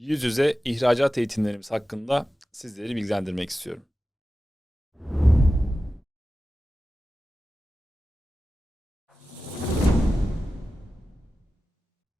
Yüz yüze ihracat eğitimlerimiz hakkında sizleri bilgilendirmek istiyorum.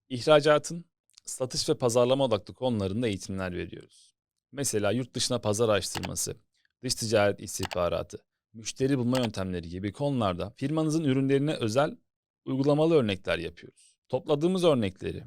İhracatın satış ve pazarlama odaklı konularında eğitimler veriyoruz. Mesela yurt dışına pazar araştırması, dış ticaret istihbaratı, müşteri bulma yöntemleri gibi konularda firmanızın ürünlerine özel uygulamalı örnekler yapıyoruz. Topladığımız örnekleri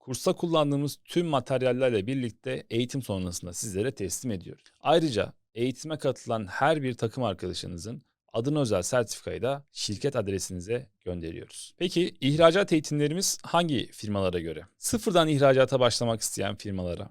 kursta kullandığımız tüm materyallerle birlikte eğitim sonrasında sizlere teslim ediyoruz. Ayrıca eğitime katılan her bir takım arkadaşınızın adına özel sertifikayı da şirket adresinize gönderiyoruz. Peki ihracat eğitimlerimiz hangi firmalara göre? Sıfırdan ihracata başlamak isteyen firmalara,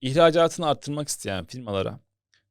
ihracatını arttırmak isteyen firmalara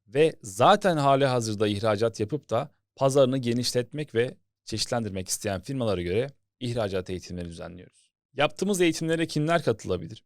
ve zaten hali hazırda ihracat yapıp da pazarını genişletmek ve çeşitlendirmek isteyen firmalara göre ihracat eğitimleri düzenliyoruz. Yaptığımız eğitimlere kimler katılabilir?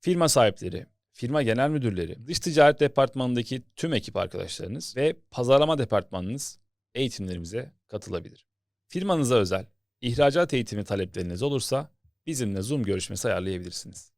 Firma sahipleri, firma genel müdürleri, dış ticaret departmanındaki tüm ekip arkadaşlarınız ve pazarlama departmanınız eğitimlerimize katılabilir. Firmanıza özel ihracat eğitimi talepleriniz olursa bizimle Zoom görüşmesi ayarlayabilirsiniz.